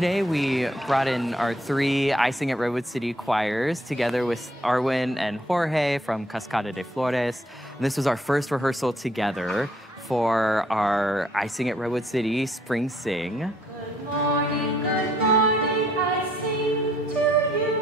today we brought in our three iSing at Redwood City choirs together with Arwen and Jorge from Cascada de Flores. And this was our first rehearsal together for our iSing at Redwood City Spring Sing. Good morning, good morning, I sing to you.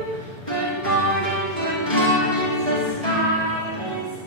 Good morning, good morning, the sky is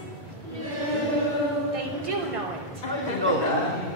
blue. They do know it.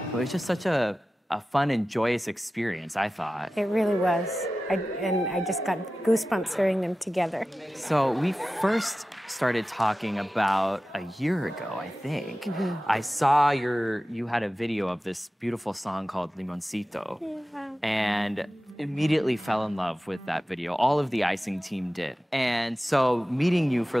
It was just such a, a fun and joyous experience, I thought. It really was. I, and I just got goosebumps hearing them together. So we first started talking about a year ago, I think. Mm-hmm. I saw your you had a video of this beautiful song called Limoncito. And immediately fell in love with that video. All of the iSing team did. And so meeting you for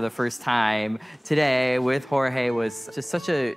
the first time today with Jorge was just such a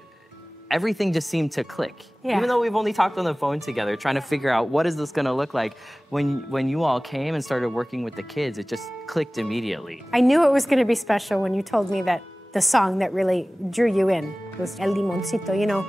everything just seemed to click. Yeah. Even though we've only talked on the phone together, trying to figure out what is this gonna look like, when when you all came and started working with the kids, it just clicked immediately. I knew it was going to be special when you told me that the song that really drew you in was El Limoncito. You know,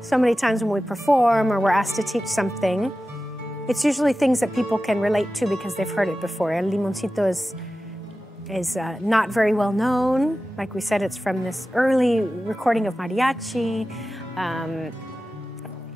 so many times when we perform or we're asked to teach something, it's usually things that people can relate to because they've heard it before. El Limoncito is is uh, not very well known. Like we said, it's from this early recording of mariachi, um,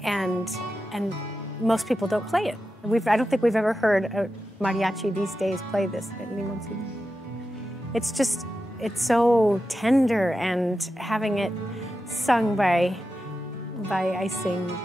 and and most people don't play it. We've, I don't think we've ever heard a mariachi these days play this Limoncito. It's just it's so tender, and having it sung by by iSing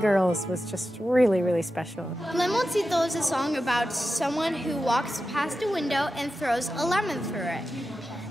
girls was just really really special. Limoncito is a song about someone who walks past a window and throws a lemon through it.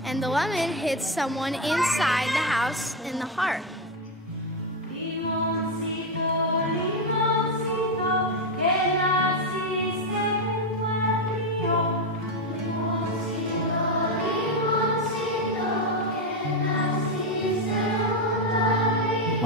And the lemon hits someone inside the house in the heart.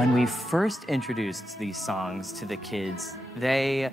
When we first introduced these songs to the kids, they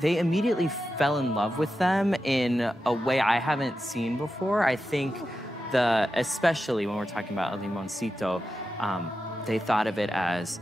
they immediately fell in love with them in a way I haven't seen before. I think the especially when we're talking about El Limoncito, um, they thought of it as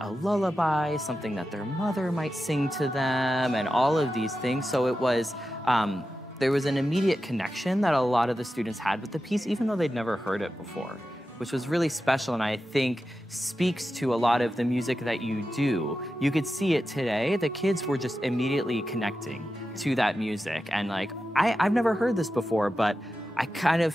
a lullaby, something that their mother might sing to them, and all of these things. So it was. Um, there was an immediate connection that a lot of the students had with the piece, even though they'd never heard it before, which was really special and I think speaks to a lot of the music that you do. You could see it today. The kids were just immediately connecting to that music. And like, I, I've never heard this before, but I kind of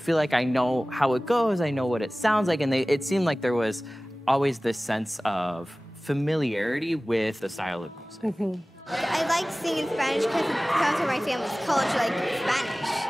feel like I know how it goes, I know what it sounds like, and they, it seemed like there was always this sense of familiarity with the style of music. Mm-hmm. I like singing Spanish because it comes from my family's culture, like Spanish.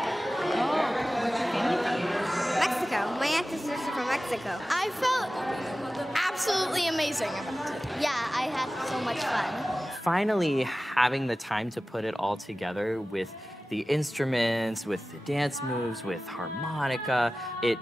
Mexico. I felt absolutely amazing about it. Yeah, I had so much fun. finally having the time to put it all together with the instruments, with the dance moves, with harmonica, it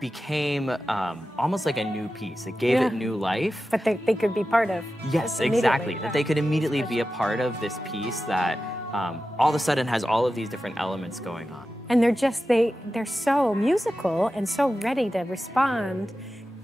became um, almost like a new piece. It gave Yeah. it new life. But they, they could be part of. Yes, immediately. exactly. That they could immediately be a part of this piece that um, all of a sudden has all of these different elements going on. And they're just they they're so musical and so ready to respond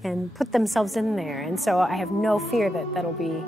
and put themselves in there. And so i have no fear that that'll be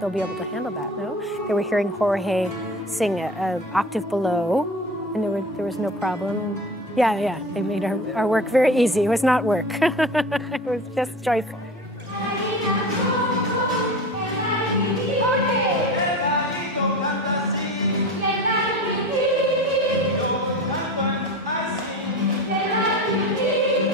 they'll be able to handle that no? They were hearing jorge sing a, octave below and there, were, there was no problem. Yeah yeah they made our, our work very easy. It was not work. It was just joyful